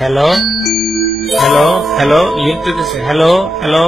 Hello hello hello link hello hello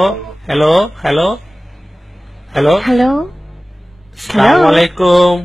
hello hello hello hello সালাম আলাইকুম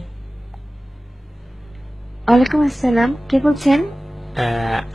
ওয়ালাইকুম আসসালাম কে বলছেন?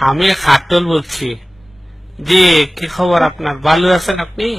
আমি খাটল বলছি। জি কি খবর আপনার? ভালো আছেন আপনি?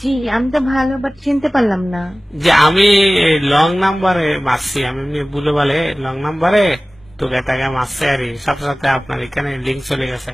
জি আমি তো ভালো বাট চিনতে পারলাম না। যে আমি লং নাম্বারে মারছি আমি বলে বলে লং নাম্বারে তো বেটাকে মারছে আর সাথে সাথে আপনার এখানে লিঙ্ক চলে গেছে।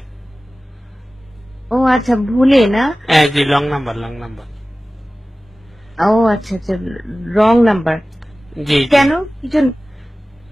ও আচ্ছা ভুলে না? হ্যাঁ জি লং নাম্বার লং নাম্বার ও আচ্ছা আচ্ছা রং নাম্বার জি। কেন? কিছু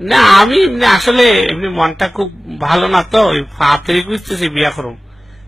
না আমি আসলে এমনি মনটা খুব ভালো না তো ওই ফাতেরি বুঝতেছি বিয়া করুম।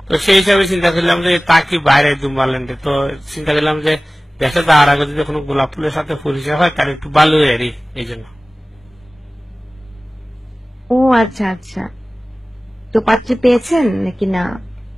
তো সেই হিসাবে চিন্তা করলাম যে তা কি বাইরে দুম্বারল্যান্ডে তো চিন্তা করলাম যে দেশে তার আগে যদি কোনো গোলাপ ফুলের সাথে পরিচয় হয় তার একটু ভালো আর এই জন্য। ও আচ্ছা আচ্ছা। তো পাত্রী পেয়েছেন নাকি না?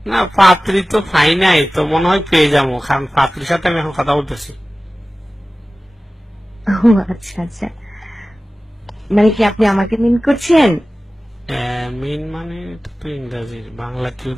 না পাত্রী তো পাই নাই তো মনে হয় পেয়ে যাব কারণ পাত্রীর সাথে আমি এখন কথা বলতেছি। ও আচ্ছা আচ্ছা। মানে কি আপনি আমাকে মিন করছেন? মিন মানে তো ইংরাজি বাংলা কি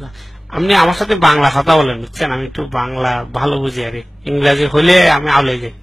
আপনি আমার সাথে বাংলা কথা বলেন বুঝছেন? আমি একটু বাংলা ভালো বুঝি আর। ইংরাজি হলে আমি আউলে যাই।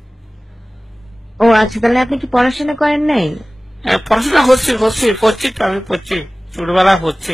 ও আচ্ছা তাহলে আপনি কি পড়াশোনা করেন নাই? এ, পড়াশোনা করছি করছি পড়ছি তো আমি পড়ছি ছোটবেলা পড়ছি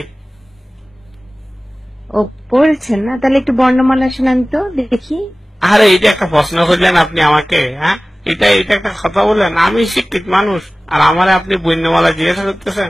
ও পড়েছেন না? তাহলে একটু বর্ণমালা শোনান তো দেখি। আরে এইটা একটা প্রশ্ন করলেন আপনি আমাকে হ্যাঁ? এটা এটা একটা কথা বললেন। আমি শিক্ষিত মানুষ আর আমার আপনি বন্যমালা জিজ্ঞাসা করতেছেন?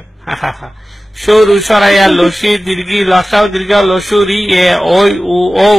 সরু সরাইয়া লসি দীর্ঘি লসাও দীর্ঘ লসুরি এ ওই উ ও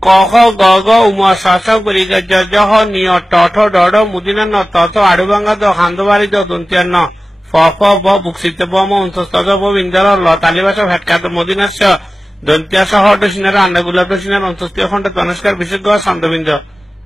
ক খ গ গ উম স স গ জ জ হ নিয় ট ঠ ড ড মুদিনা ন ত ত আড়ুবাঙ্গা দ খান্দবাড়ি দ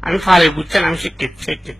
আমি ফারি বুঝছেন আমি শিক্ষিত শিক্ষিত।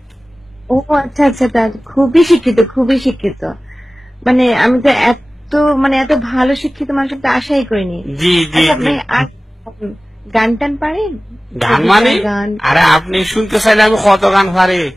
ও আচ্ছা আচ্ছা তা খুবই শিক্ষিত খুবই শিক্ষিত। মানে আমি তো এত মানে এত ভালো শিক্ষিত মানুষ তো আশাই করিনি। জি জি আচ্ছা, গান টান পারেন গান মানে? আরে আপনি শুনতে চাইলে আমি কত গান পারি?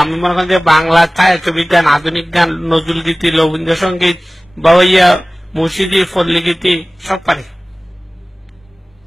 আমি মনে করেন যে বাংলা ছায়াছবিজ্ঞান আধুনিক গান নজরুল গীতি রবীন্দ্রসঙ্গীত বা ইয়া মুর্শিদি ফল্লি গীতি সব পারি।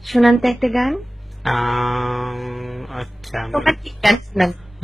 শোনান তো একটা গান? আচ্ছা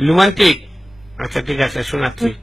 রোমান্টিক আচ্ছা ঠিক আছে শোনাচ্ছি।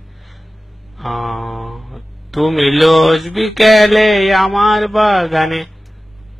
আহ, তুমি লোজ বিকেলে আমার বাগানে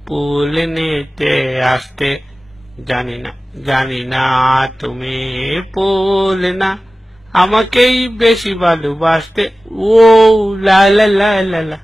ফুল নিতে আসতে জানি না। জানি না তুমি ফুল না। আমাকেই বেশি ভালোবাসতে। ও লা লা লা লা লা।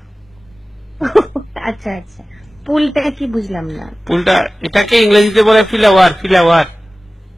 আচ্ছা আচ্ছা। পুলটা কি বুঝলাম না। ফুলটা এটাকে ইংরেজিতে বলে ফ্লাওয়ার ফ্লাওয়ার।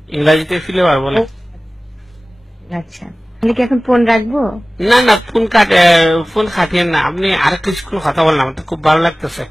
ইংরেজিতে ফ্লাওয়ার বলে। আচ্ছা। তাহলে কি এখন ফোন রাখব? না না ফোন কাটে ফোন কাটিয়েন না। আপনি আর কিছুক্ষণ কথা বলেন আমার তো খুব ভালো লাগতেছে।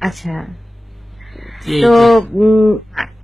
আচ্ছা। তো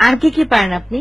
আর কি কি পারেন আপনি?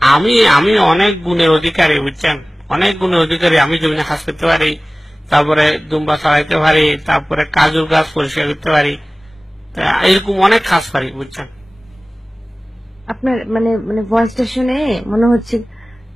আমি আমি অনেক গুণের অধিকারী বুঝছেন? অনেক গুণের অধিকারী আমি জমিনে কাজ করতে পারি তারপরে দুম্বা ছড়াইতে পারি তারপরে কাজুর গাছ পরিষ্কার করতে পারি এরকম অনেক কাজ পারি বুঝছেন? আপনার মানে মানে ভয়েসটা শুনে মনে হচ্ছে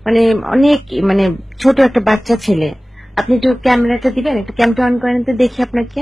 মানে অনেক মানে ছোট একটা বাচ্চা ছেলে। আপনি একটু ক্যামেরাটা দিবেন একটু ক্যামটা অন করেন তো দেখি আপনাকে।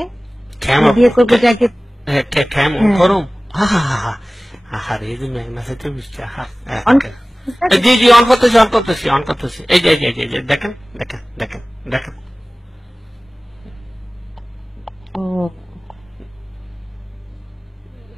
কেমন বিয়ে করব যাকে হ্যাঁ। করুম হা হা হা হা। আহারে এই বৃষ্টি। জি জি অন করতেছি অন করতেছি অন করতেছি। এই যে এই দেখেন দেখেন দেখেন দেখেন।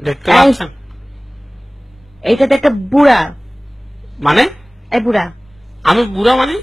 দেখতে পাচ্ছেন? এইটা তো একটা বুড়া। মানে? এই বুড়া। আমি বুড়া মানে?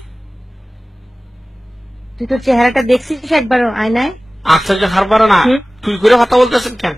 তুই তো চেহারাটা দেখছিস একবার আয়নায়? আশ্চর্য হারবার না। তুই করে কথা বলতেছেন কেন?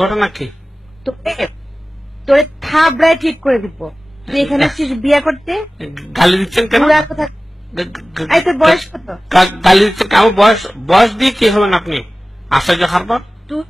ঘটনা কি? তোরে তোরে থাবড়ায় ঠিক করে দিব। তুই এখানে এসেছিস বিয়ে করতে? গালি দিচ্ছেন কেন? বুড়া কথা এই তোর বয়স কত? গালি দিচ্ছেন আমার বয়স বয়স দিয়ে কি হবেন আপনি? আশ্চর্য হারবার তুই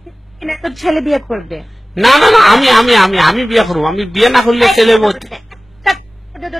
তোর ছেলে বিয়ে করবে। না না না আমি আমি আমি আমি বিয়ে করব। আমি বিয়ে না করলে ছেলে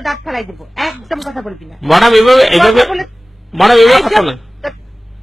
দাঁত ফেলাই দিব। একদম কথা বলবি না। ম্যাডাম এভাবে এভাবে বলে- ম্যাডাম এভাবে কথা বলেন। তোর-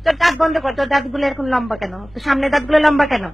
তোর দাঁত বন্ধ কর। তোর দাঁতগুলো এরকম লম্বা কেন? তোর সামনে দাঁতগুলো লম্বা কেন?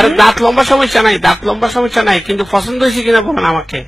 আরে দাঁত লম্বা সমস্যা নাই দাঁত লম্বা সমস্যা নাই কিন্তু পছন্দ হয়েছে কিনা বলেন আমাকে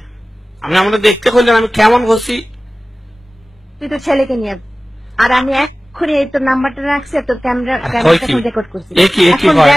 আমি আমাদের দেখতে করলেন আমি কেমন করছি তুই তো ছেলেকে নিয়ে আর আমি এক এক্ষুনি এই তোর নাম্বারটা রাখছে ক্যামেরা? রেকর্ড করছি হয়?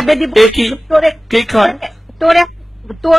হয়?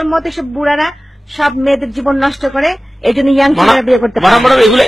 মতো সব বুড়ারা সব মেয়েদের জীবন নষ্ট করে এই জন্য ইয়াং ছেলেরা বিয়ে করতে পারে ম্যাডাম এগুলো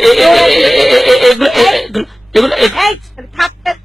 এগুলো এগুলো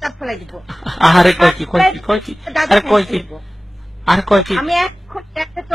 চাপ ফেলাই দিব আরে কয় কি কয় কি কয় কি আরে কয় কি দিব। আরে কয় কি? আমি এখন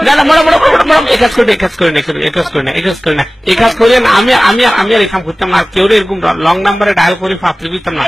না না ম্যাডাম ম্যাডাম ম্যাডাম ম্যাডাম কাজ করে না, কাজ করে না, কাজ করে না, কাজ করে না, এই কাজ করে না। এই কাজ করে না আমি আমি আমি আর এই করতাম না কেউ এরকম লং নাম্বারে ডায়াল করে ফাপড়ি দিতাম না।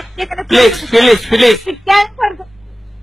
প্লিজ প্লিজ প্লিজ তুই কেন করবি?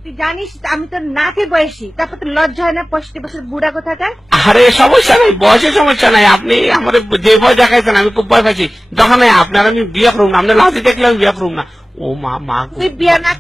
তুই জানিস আমি তোর নাকে বয়সী তারপর লজ্জা হয় না পঁয়ষট্টি বছর বুড়া কোথাকার আরে সমস্যা নাই বয়সের সমস্যা নাই আপনি আমার যে ভয় দেখাইছেন আমি খুব ভয় পাইছি। যখন আপনার আমি বিয়ে করুন না আপনার লাঠি দেখলে আমি বিয়ে করুন না। ও মা মা বিয়ে না